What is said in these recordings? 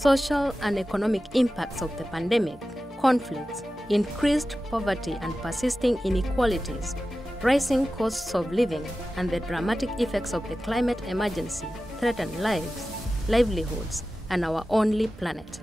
social and economic impacts of the pandemic, conflicts, increased poverty and persisting inequalities, rising costs of living, and the dramatic effects of the climate emergency threaten lives, livelihoods, and our only planet.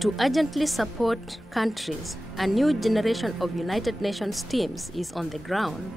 To urgently support countries, a new generation of United Nations teams is on the ground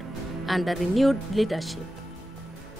under renewed leadership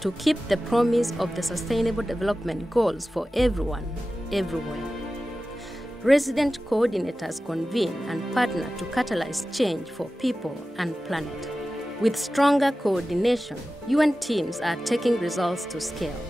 to keep the promise of the Sustainable Development Goals for everyone, everywhere. Resident coordinators convene and partner to catalyze change for people and planet. With stronger coordination, UN teams are taking results to scale.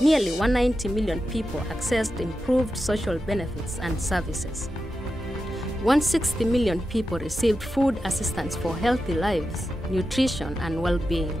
Nearly 190 million people accessed improved social benefits and services. 160 million people received food assistance for healthy lives, nutrition, and well being.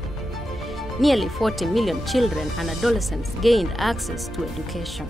Nearly 40 million children and adolescents gained access to education.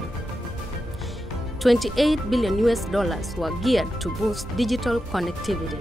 28 billion US dollars were geared to boost digital connectivity.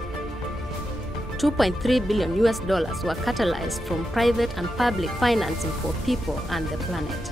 2.3 billion US dollars were catalyzed from private and public financing for people and the planet.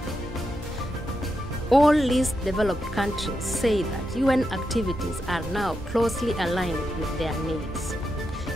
All least developed countries say that UN activities are now closely aligned with their needs.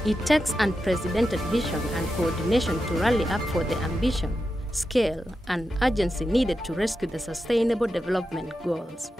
It takes unprecedented vision and coordination to rally up for the ambition, scale, and urgency needed to rescue the Sustainable Development Goals.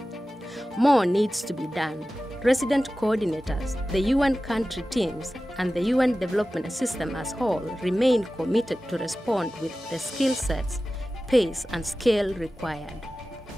More needs to be done. Resident coordinators, the UN country teams, and the UN development system as a whole remain committed to respond with the skill sets, pace, and scale required.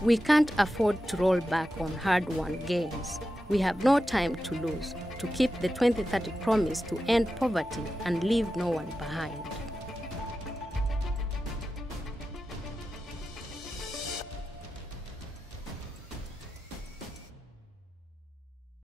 We can't afford to roll back on hard-won gains. We have no time to lose to keep the 2030 promise to end poverty and leave no one behind.